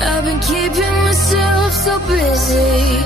I've been keeping myself so busy,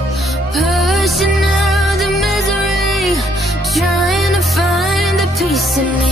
pushing out the misery, trying to find the peace in me.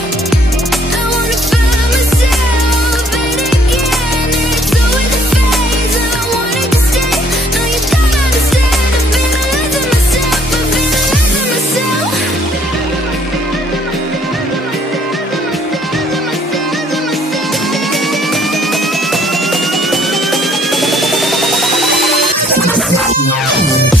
Yeah.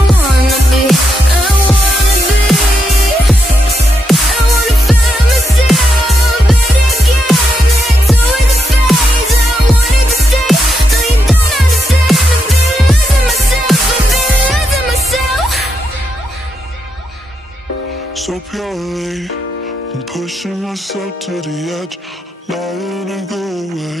so purely. Been pushing myself to the edge, not letting go away.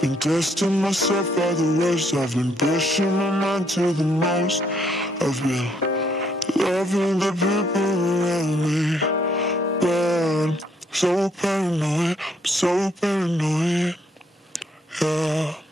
Been testing myself by the ways I've been pushing my mind to the most. I've been loving the people around me. But I'm so paranoid, I'm so paranoid. Yeah.